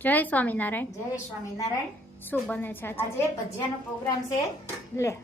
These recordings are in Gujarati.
જય સ્વામિનારાયણ. જય સ્વામિનારાયણ. શું બને છે આજે? ભજીયાનો પ્રોગ્રામ છે. લે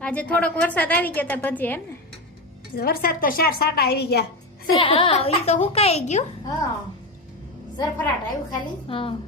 આજે થોડોક વરસાદ આવી ગયા તા ભજીયા એમ ને? વરસાદ તો ચાર સાટા આવી ગયા. હા. એ તો હુકાઈ ગયું. હા. સરફરાટ આવ્યું ખાલી. હા.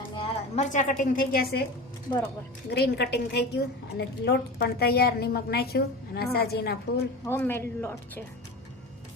અને મરચા કટિંગ થઈ ગયા છે. બરોબર. ગ્રીન કટિંગ થઈ ગયું. અને લોટ પણ તૈયાર નિમક નાખ્યું. અને સાજીના ફૂલ. હોમમેડ લોટ છે.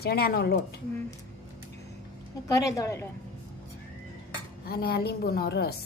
ચણાનો લોટ. હમ. ઘરે દળેલો. અને આ લીંબુનો રસ.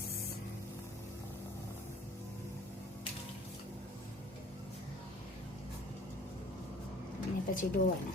અને પછી ડોવાનો.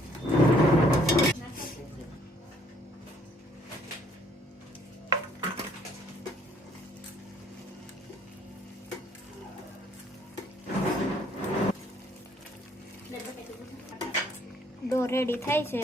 ડો રેડી થાય છે.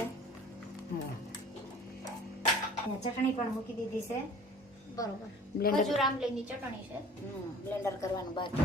ચટણી પણ મૂકી દીધી છે. બરોબર. ખજૂર ચટણી છે. બ્લેન્ડર કરવાનું બાકી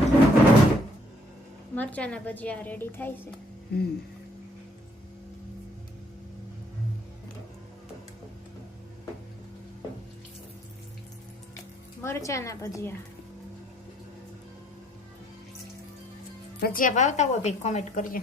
મરચાના ભજીયા રેડી થાય છે. હમ. મરચાના ભજીયા. ભજીયા ભાવતા હોય ભાઈ કોમેન્ટ કરજો.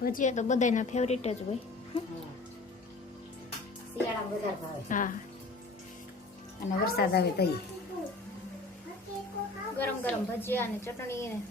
ભજીયા તો બધાના ફેવરિટ જ હોય. શિયાળા વધારે ભાવે. હા. અને વરસાદ આવે તો ગરમ ગરમ ભજીયા અને ચટણી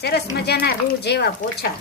સરસ મજાના રૂ જેવા પોછા.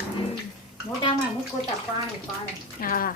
મોઢામાં મૂકોતા પાણી પાણી. હા.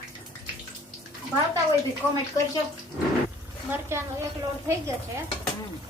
ભાવતા હોય બી કોમેન્ટ કરજો. મરચાનો એક લોટ થઈ ગયો છે.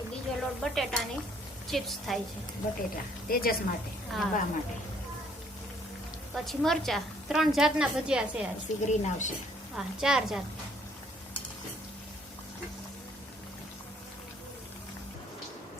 બીજો લોટ બટેટાની. ચિપ્સ થાય છે. બટેટા તેજસ માટે હા. માટે. પછી મરચા ત્રણ જાતના ભજીયા છે પછી ગ્રીન આવશે. હા ચાર જાત.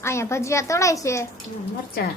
અહીંયા ભજીયા તળાય છે. મરચા.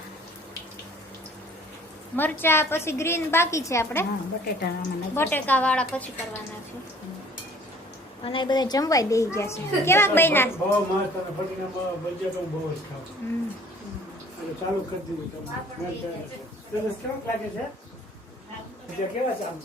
મરચા પછી ગ્રીન બાકી છે આપણે. બટેટા બટેકા વાળા પછી કરવાના છે. અને બધા જમવાય દઈ ગયા છે. કેવા બન્યા? બહુ મસ્ત અને ફટીના તો બહુ જ ખાવ. અને ચાલુ કરી દીધું તમે સરસ કેવું લાગે છે? જે કેવા છે આમ?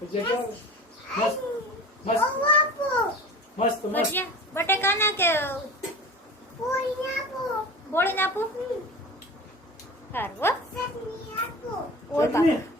ભજીયા કેવા મસ્ત મસ્ત મસ્ત બટેકાના કે બોળી નાખું બોળી હો. ઓય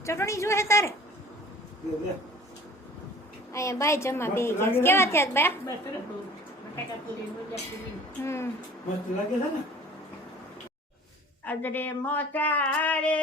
ચટણી? જોઈએ તારે. અહીંયા બાય જમા બે ગયા કેવા થયા બા હમ મસ્ત લાગે છે ને અજરે મોસારે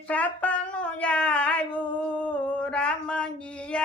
સપનું આવ્યું. રામજી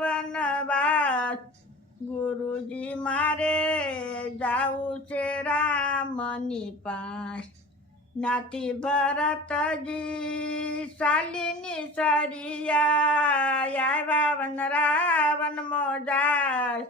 વનવાસ ગુરુજી મારે જાવું છે રામની પાસ. નાથી ભરતજી શાલિની સરિયા વન રાવણ મોજાર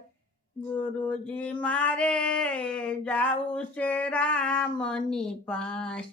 ગુરુજી મારે જાવું છે રામની પાસ.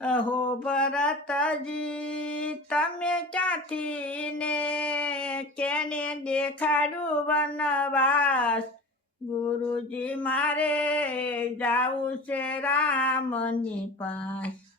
અહો ભરતજી તમે ક્યાંથી ને કેને દેખાડું વનવાસ? ગુરુજી મારે જાવું છે રામની પાસ.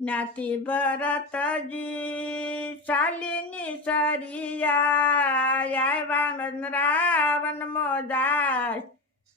નાથી ભરતજી શાલિની સરિયા આવ્યા રાવણ મોદાસ.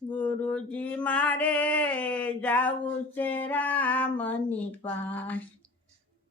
ગુરુજી મારે જાવું છે રામની પાસ.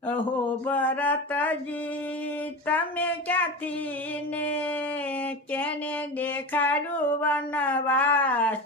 અહો ભરતજી તમે ક્યાંથી ને કેને દેખાડું વનવાસ?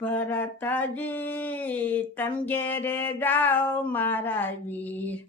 ભરતજી તમ ઘેરે જાઓ મારા વીર.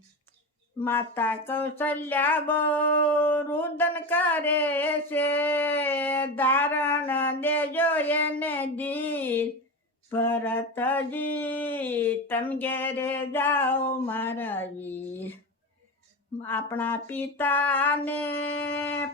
માતા કૌશલ્યા બહુ રુદન કરે છે, ધારણ દેજો એને દીર. ભરતજી તમ ઘેરે જાઓ મારા વીર. આપણા પિતાને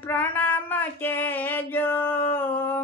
પ્રણામ કેજો,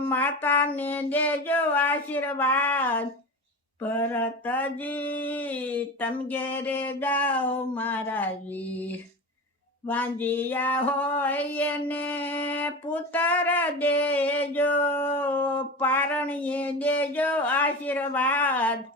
માતાને દેજો આશીર્વાદ. ભરતજી તમ ઘેરે જાઓ વીર વાંજિયા હોય એને પુત્ર દેજો, પારણીએ દેજો આશીર્વાદ.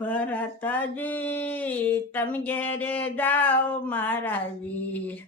ભરતજી તમે ઘેરે જાઓ મહારાજી.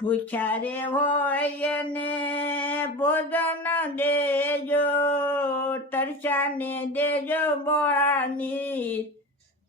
ભૂખ્યા રે હોય ને ભોજન દેજો, તરસાને દેજો બોળાની.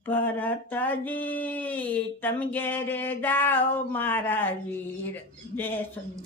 ભરતજી તમે ઘેરે જાઓ મહારાજી. જય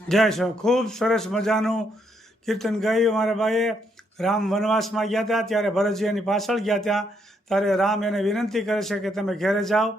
જય શ્રી ખૂબ સરસ મજાનું કીર્તન ગાયું મારા ભાઈએ. રામ વનવાસમાં ગયા હતા, ત્યારે ભરતજી એની પાછળ ગયા ત્યાં ત્યારે રામ એને વિનંતી કરે છે કે તમે ઘેરે જાઓ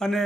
અને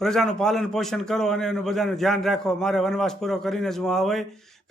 પ્રજાનું પાલન પોષણ કરો અને એનું બધાનું ધ્યાન રાખો. મારે વનવાસ પૂરો કરીને જ હું આવે,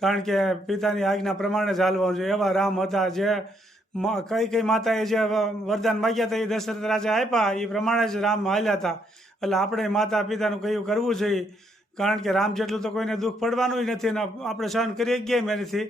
કારણ કે પિતાની આજ્ઞા પ્રમાણે જ હાલવાનું જોઈએ. એવા રામ હતા જે કઈ કઈ માતાએ જે વરદાન માગ્યા હતા એ દશરથ રાજા આપ્યા, એ પ્રમાણે જ રામ હાલ્યા હતા. એટલે આપણે માતા પિતાનું કયું કરવું જોઈએ, કારણ કે રામ જેટલું તો કોઈને દુઃખ પડવાનું જ નથી ને આપણે સહન કરીએ ગયા એમ નથી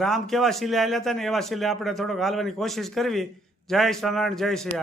રામ કેવા શિલે હાલ્યા હતા ને એવા શિલે આપણે થોડોક હાલવાની કોશિશ કરવી. જય સ્વામિનારાયણ જય શ્રી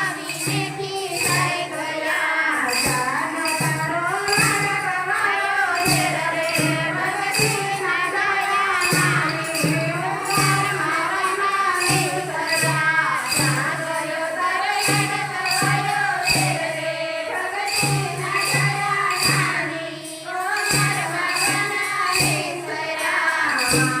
Yeah.